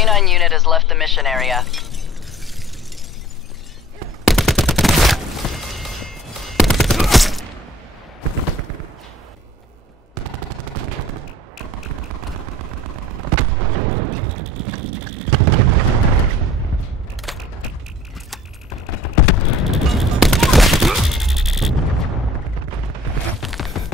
K-9 unit has left the mission area.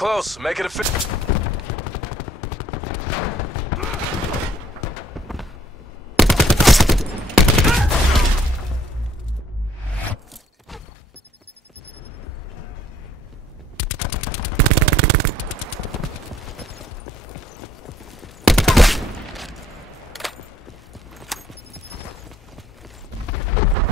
Close. Make it a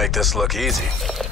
make this look easy.